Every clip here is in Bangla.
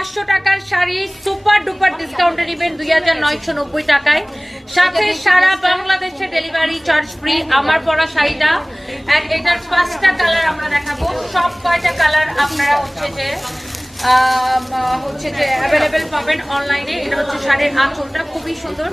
পাঁচশো টাকার শাড়ি সুপার ডুপার ডিসকাউন্টে নেবেন দুই হাজার নয়শো নব্বই টাকায়। সাথে সারা বাংলাদেশে ডেলিভারি চার্জ ফ্রি, আমার পরা শাড়িটা। অ্যান্ড এটার পাঁচটা কালার আমরা দেখাবো। সব কয়টা কালার আপনারা হচ্ছে যে হচ্ছে যে অ্যাভেলেবেল পাবেন অনলাইনে এটা হচ্ছে শাড়ির আঁচলটা, খুবই সুন্দর।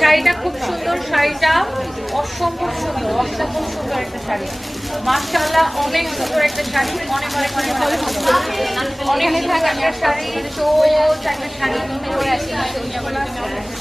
শাড়িটা খুব সুন্দর, শাড়িটা অসম্ভব সুন্দর অসম্ভব সুন্দর একটা শাড়ি। মার্শাল্লাহ অনেক সুন্দর একটা শাড়ি। অনেক অনেক অনেক অনেক অনেক সুন্দর একটা শাড়ি চোখ একটা শাড়ি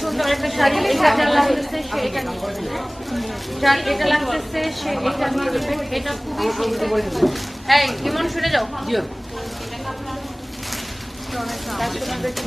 সুন্দর একটা শাড়ি। এটা লাগতেছে সে এটা যার এটা লাগতেছে সে এটা এটা খুবই সুন্দর। এই ইমন শুনে যাও।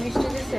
মিষ্টি দিছে।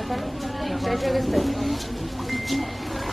এখন শেষ হয়ে গেছে।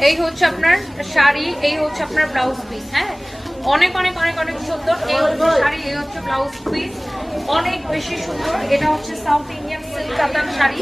এই হচ্ছে আপনার শাড়ি, এই হচ্ছে আপনার ব্লাউজ পিস হ্যাঁ? অনেক অনেক অনেক অনেক সুন্দর। এই হচ্ছে শাড়ি, এই হচ্ছে ব্লাউজ পিস অনেক বেশি সুন্দর। এটা সাউথ ইন্ডিয়ান সিল্ক কাতান শাড়ি।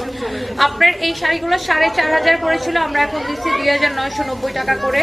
আপনার এই শাড়িগুলো সাড়ে চার হাজার করেছিল, আমরা এখন দিচ্ছি দুই হাজার নয়শো নব্বই টাকা করে।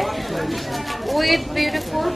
With beautiful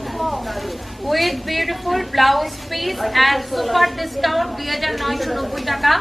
with beautiful blouse piece and super discount দুই হাজার নয়শো নব্বই টাকা।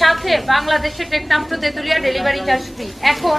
সাথে বাংলাদেশের টেকনাম to Tetulia delivery charge free এখন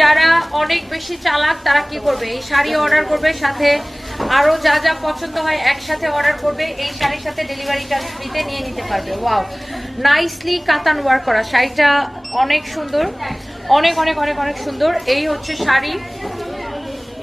যারা অনেক বেশি চালাক, তারা কি করবে? এই শাড়ি অর্ডার করবে, সাথে আরও যা যা পছন্দ হয় একসাথে অর্ডার করবে, এই শাড়ির সাথে ডেলিভারি চার্জ ফ্রিতে নিয়ে নিতে পারবে। ওয়াও নাইসলি কাতান ওয়ার্ক করা। শাড়িটা অনেক সুন্দর। অনেক অনেক অনেক অনেক সুন্দর। এই হচ্ছে শাড়ি।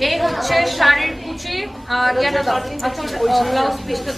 এই হচ্ছে শাড়ির কুচি। আর ব্লাউজ পিসটা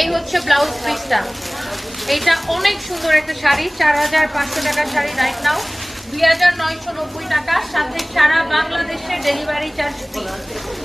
এই হচ্ছে ব্লাউজ পিসটা এইটা অনেক সুন্দর একটা শাড়ি। চার হাজার পাঁচশো টাকার শাড়ি রাইট নাও দুই হাজার নয়শো নব্বই টাকা, সাথে সারা বাংলাদেশে ডেলিভারি চার্জ ফ্রি।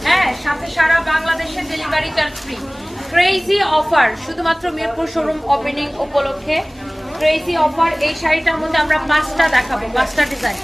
হ্যাঁ সাথে সারা বাংলাদেশে delivery charge free. Crazy offer শুধুমাত্র মিরপুর শোরুম ওপেনিং উপলক্ষে। ক্রেজি অফার এই শাড়িটার মধ্যে আমরা পাঁচটা দেখাবো, পাঁচটা ডিজাইন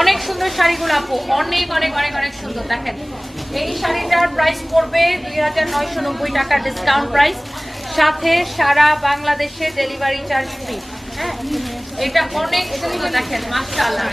অনেক সুন্দর শাড়িগুলো, আপু। অনেক অনেক অনেক অনেক সুন্দর। দেখেন, এই শাড়িটার প্রাইস পড়বে দুই হাজার নয়শো নব্বই টাকা ডিসকাউন্ট প্রাইস সাথে সারা বাংলাদেশে ডেলিভারি চার্জ ফ্রি হ্যাঁ এটা অনেক সুন্দর, দেখেন, মাশাআল্লাহ।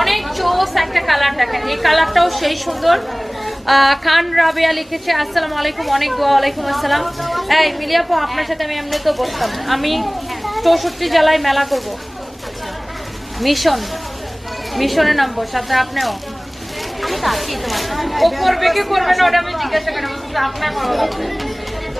অনেক চোস একটা কালার দেখেন, এই কালারটাও সেই সুন্দর। খান রাবেয়া লিখেছে, আসসালামু আলাইকুম, অনেক দোয়া, ওয়ালাইকুম আসসালাম। এই মিলিয়াপু আপনার সাথে আমি এমনি তো বসতাম। আমি চৌষট্টি জেলায় মেলা করব। মিশন মিশনে নামবো সাথে আপনিও। ও করবে কি করবে না ওটা আমি জিজ্ঞাসা করে বলছি আপনার ভালো লাগবে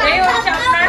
এই হচ্ছে আপনার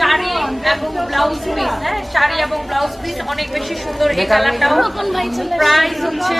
শাড়ি এবং ব্লাউজ পিস হ্যাঁ? শাড়ি এবং ব্লাউজ পিস অনেক বেশি সুন্দর এই কালারটাও প্রাইস হচ্ছে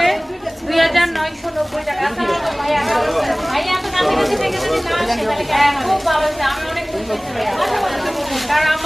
দুই হাজার নয়শো নব্বই টাকা। ভাইয়া থেকে যদি না আসে তাহলে খুব ভালো আমি অনেক খুশি হয়েছি ভাইয়া। কারণ আমার এতই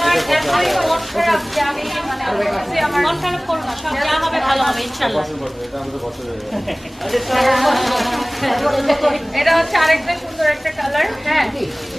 এটা হচ্ছে সুন্দর একটা কালার হ্যাঁ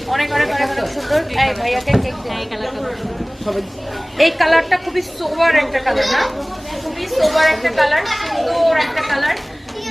অনেক অনেক সুন্দর। এই এই কালারটা খুবই সোবার একটা কালার না? খুবই সোবার একটা কালার সুন্দর একটা কালার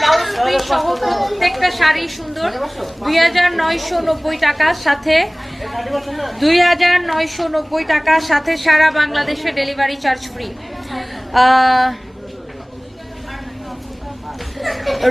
ব্লাউজ পিস সহ প্রত্যেকটা শাড়ি সুন্দর। দুই হাজার নয়শো নব্বই টাকার সাথে, দুই হাজার নয়শো নব্বই টাকার সাথে সারা বাংলাদেশে delivery charge free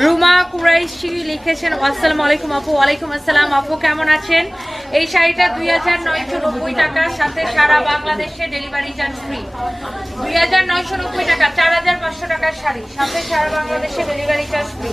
Ruma Quraishi লিখেছেন, আসসালামু আলাইকুম আপু, ওয়ালাইকুম আসসালাম। আপু, কেমন আছেন? এই শাড়িটা দুই হাজার নয়শো নব্বই টাকার সাথে সারা বাংলাদেশে ডেলিভারি চার্জ ফ্রি। দুই হাজার নয়শো নব্বই টাকা, চার হাজার পাঁচশো টাকার শাড়ি, সাথে সারা বাংলাদেশে delivery charge free.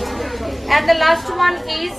And the last one is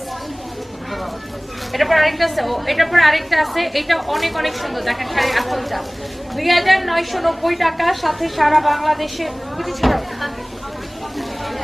এটার পর আরেকটা আছে, ও, এটার পর আরেকটা আছে, এটা অনেক অনেক সুন্দর, দেখেন শাড়ির আসলটা দুই হাজার নয়শো নব্বই টাকা, সাথে সারা বাংলাদেশে কিছু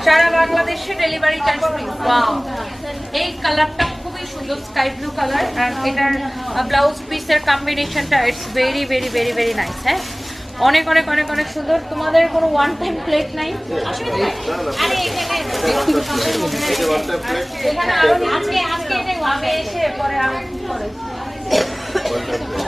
সারা বাংলাদেশে ডেলিভারি চার্জ ফ্রি ওয়াও এই কালারটা খুবই সুন্দর স্কাই ব্লু কালার আর এটার ব্লাউজ পিসের কম্বিনেশনটা it's very very very very nice হ্যাঁ? অনেক অনেক অনেক অনেক সুন্দর। তোমাদের কোনো ওয়ান টাইম প্লেট নাই এখানে আরও আজকে আজকে এটাই আমি এসে পরে আমি পরে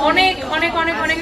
অনেক অনেক অনেক অনেক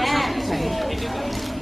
হ্যাঁ। না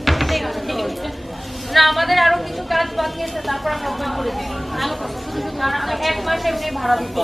আমাদের আরও কিছু কাজ বাকি আছে তারপর আমরা ওপেন করে দিই আমি এক মাস এমনি ভাড়া দিতে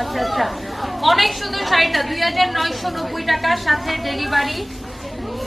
আচ্ছা আচ্ছা। অনেক সুন্দর শাড়িটা দুই হাজার নয়শো নব্বই টাকার সাথে delivery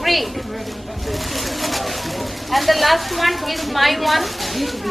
free and the last one is my one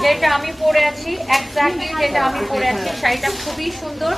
যেটা আমি পরে আছি এক্স্যাক্টলি যেটা আমি পরে আছি, শাড়িটা খুবই সুন্দর।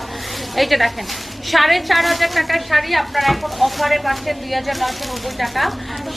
এইটা দেখেন, সাড়ে চার হাজার টাকার শাড়ি আপনারা এখন অফারে পাচ্ছেন দুই হাজার নশো নব্বই টাকা।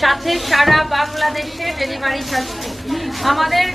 সাথে সারা বাংলাদেশে ডেলিভারি চার্জ আমাদের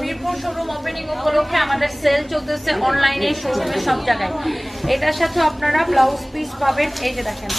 মিরপুর শোরুম ওপেনিং উপলক্ষে আমাদের সেল চলতেছে অনলাইনে শোরুমে সব জায়গায়। এটার সাথে আপনারা ব্লাউজ পিস পাবেন। এই যে দেখেন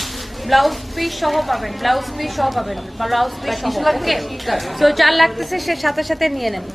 ব্লাউজ পিস সহ পাবেন ব্লাউজ পিস সহ পাবেন। ব্লাউজ পিস সহ ওকে সো যার লাগতেছে সে সাথে সাথে নিয়ে নেন